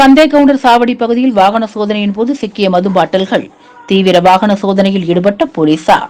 கந்தேகவுண்டர் சாவடி பகுதியில் வாகன சோதனையின் போது சிக்கிய மது பாட்டில்கள் தீவிர வாகன சோதனையில் ஈடுபட்ட போலீசார்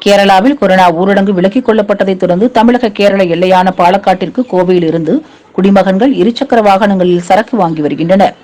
கேரளாவில் கொரோனா ஊரடங்கு விலக்கிக் கொள்ளப்பட்டதைத் தொடர்ந்து தமிழக கேரள எல்லையான பாலக்காட்டிற்கு கோவையில் இருந்து குடிமகன்கள் இருசக்கர வாகனங்களில் சரக்கு வாங்கி வருகின்றனர்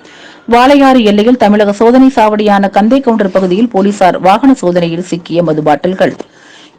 வாளையாறு எல்லையில் தமிழக சோதனை சாவடியான கந்தை கவுண்டர் பகுதியில் போலீசார் வாகன சோதனையில் சிக்கிய மது பாட்டில்கள்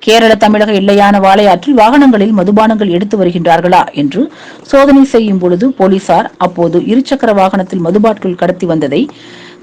கேரள தமிழக எல்லையான வாளையாற்றில் வாகனங்களில் மதுபானங்கள் எடுத்து வருகின்றார்களா என்று சோதனை செய்யும் பொழுது போலீசார் அப்போது இருசக்கர வாகனத்தில் மதுபாட்டில் கடத்தி வந்ததை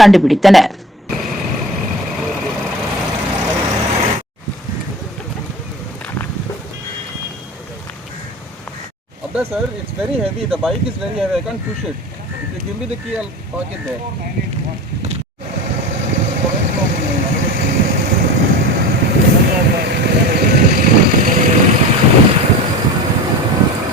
கண்டுபிடித்தனர் sir, it's very heavy. The bike is very heavy. I can't push it. If you give me the key, I'll park it there.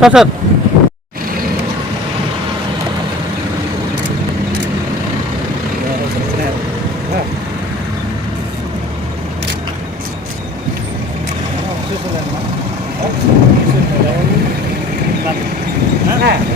Sir sir.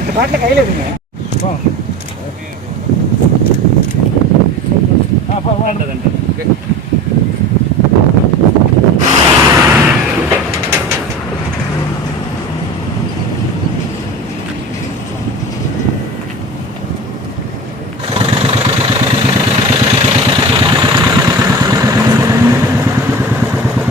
இந்த பாட்டில் கையில் இருக்குங்க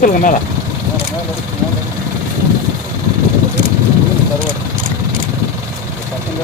சொல்லுங்க மேல. பசங்க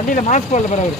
வண்டியில் மாஸ்க் போடல பாரு அவரு.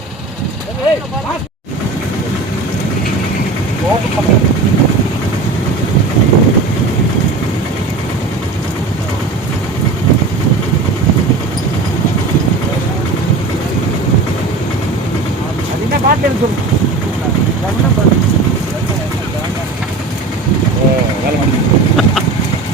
சொல்லு.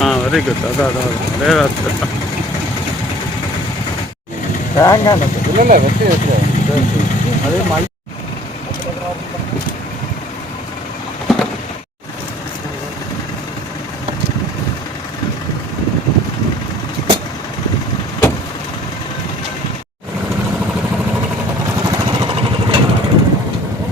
ஆ வெரி குட் அதான் அதான் அதே தேங்காய் இல்லை இல்லை வெட்டி வெட்டி. அதே மாதிரி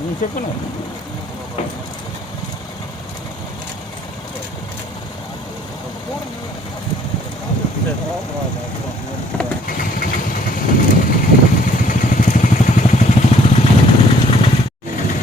நீ செக் பண்ணு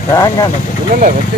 தேங்காய் இல்லை இல்லை வெட்டி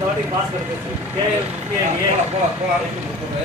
வெட்டி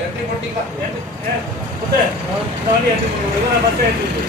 அதே மாதிரி இந்த வாட்டி பாஸ்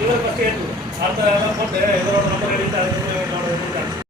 இவர் ஃபஸ்ட் ஏற்று அடுத்த போட்டு இதோட நம்பர் எடுத்து அதுக்கு